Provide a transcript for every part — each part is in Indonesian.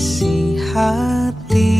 isi hati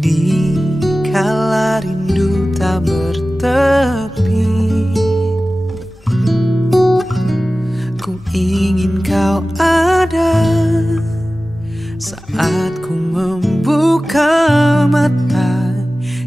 di kala rindu tak bertepi ku ingin kau ada saat ku membuka mata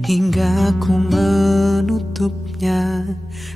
hingga ku menutupnya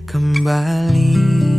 kembali.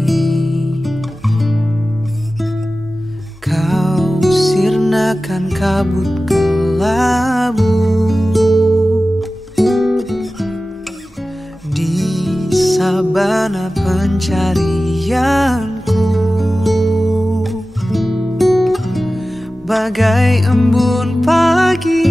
dan kabut kelabu di sabana pencarianku bagai embun pagi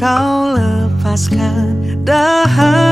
kau lepaskan dahan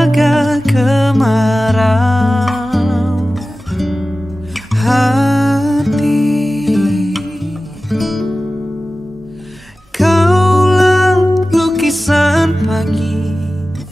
Kaulah lukisan pagi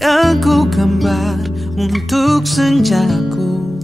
Aku gambar untuk senjaku.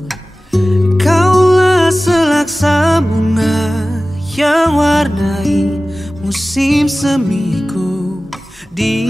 Kaulah selaksa bunga yang warnai musim semiku. Di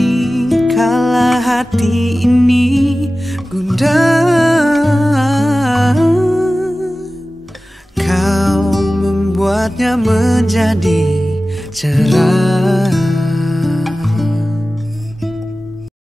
kala hati ini gundah Kau membuatnya menjadi cerah